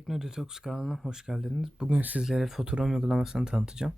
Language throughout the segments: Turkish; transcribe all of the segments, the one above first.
Tekno Detox kanalına hoş geldiniz. Bugün sizlere Photorom uygulamasını tanıtacağım.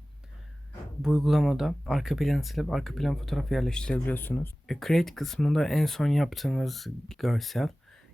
Bu uygulamada arka planı silip arka plan fotoğraf yerleştirebiliyorsunuz. E, Create kısmında en son yaptığımız görsel.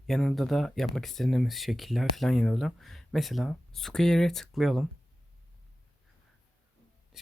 Yanında da yapmak istediğimiz şekiller falan yer alıyor. Mesela Square'e tıklayalım.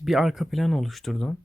Bir arka plan oluşturdum.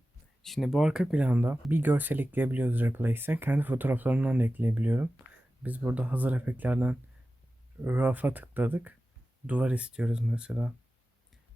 Şimdi bu arka planda bir görsel ekleyebiliyoruz Replace'e. Kendi fotoğraflarımdan da ekleyebiliyorum. Biz burada hazır efektlerden Raf'a tıkladık. Duvar istiyoruz mesela.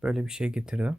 Böyle bir şey getirdim.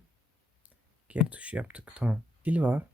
Geri tuşu yaptık. Tamam. Dil var.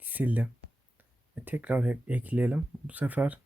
Sildim. E, tekrar ek- ekleyelim. Bu sefer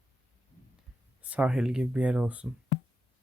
sahil gibi bir yer olsun.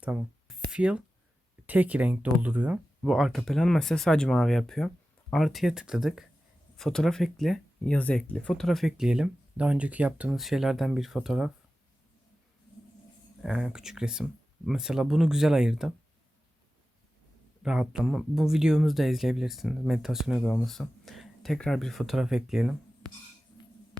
Tamam. Fill tek renk dolduruyor. Bu arka plan mesela sadece mavi yapıyor. Artıya tıkladık. Fotoğraf ekle, yazı ekle. Fotoğraf ekleyelim. Daha önceki yaptığımız şeylerden bir fotoğraf. Ee, küçük resim. Mesela bunu güzel ayırdım. Rahatlama. Bu videomuzu da izleyebilirsiniz. Meditasyon uygulaması. Tekrar bir fotoğraf ekleyelim.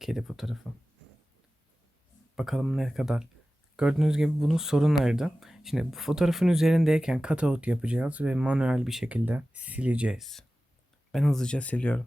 Kedi fotoğrafı. Bakalım ne kadar. Gördüğünüz gibi bunu sorun ayırdı. Şimdi bu fotoğrafın üzerindeyken cutout yapacağız ve manuel bir şekilde sileceğiz. Ben hızlıca siliyorum.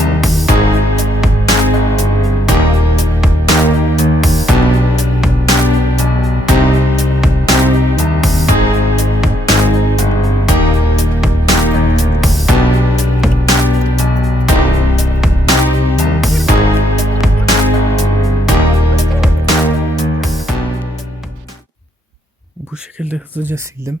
Bu şekilde hızlıca sildim.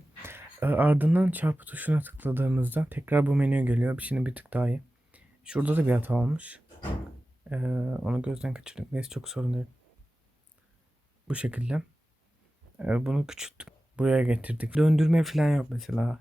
E, Ardından çarpı tuşuna tıkladığımızda tekrar bu menüye geliyor. Şimdi bir tık daha iyi. Şurada da bir hata olmuş. E, onu gözden kaçırdık. Neyse çok sorun değil. Bu şekilde. E, bunu küçülttük. Buraya getirdik. Döndürme falan yok mesela.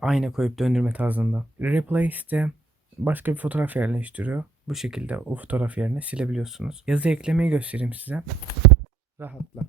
Ayna koyup döndürme tarzında. Replace'de başka bir fotoğraf yerleştiriyor. Bu şekilde o fotoğraf yerine silebiliyorsunuz. Yazı eklemeyi göstereyim size. Rahatla.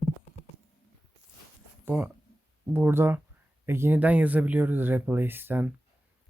Bu burada e, yeniden yazabiliyoruz Replace'ten.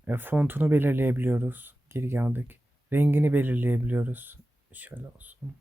E, fontunu belirleyebiliyoruz. Geri geldik. Rengini belirleyebiliyoruz. Şöyle olsun.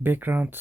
Background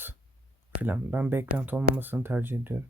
filan. Ben background olmamasını tercih ediyorum.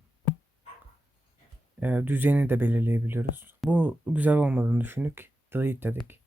E, düzeni de belirleyebiliyoruz. Bu güzel olmadığını düşündük. Delete dedik.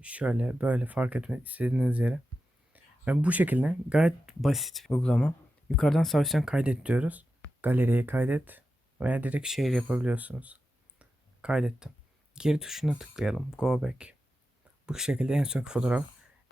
Şöyle böyle fark etmek istediğiniz yere. E, bu şekilde gayet basit uygulama. Yukarıdan üstten kaydet diyoruz. Galeriye kaydet veya direkt share yapabiliyorsunuz. Kaydettim. Geri tuşuna tıklayalım. Go back. Bu şekilde en sonki fotoğraf.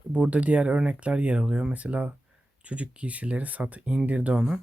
Burada diğer örnekler yer alıyor. Mesela çocuk giysileri sat indirdi onu.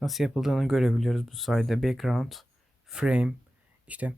Nasıl yapıldığını görebiliyoruz bu sayede. Background, frame, işte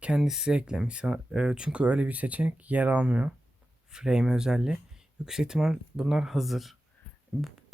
kendisi eklemiş. E, Çünkü öyle bir seçenek yer almıyor. Frame özelliği. Yüksek ihtimal bunlar hazır.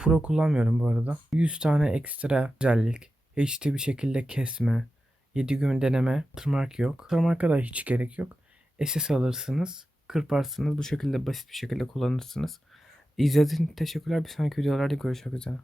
Pro kullanmıyorum bu arada. 100 tane ekstra özellik. HD bir şekilde kesme. 7 gün deneme. Watermark yok. Watermark'a da hiç gerek yok. SS alırsınız. Kırparsınız. Bu şekilde basit bir şekilde kullanırsınız. İzlediğiniz için teşekkürler. Bir sonraki videolarda görüşmek üzere.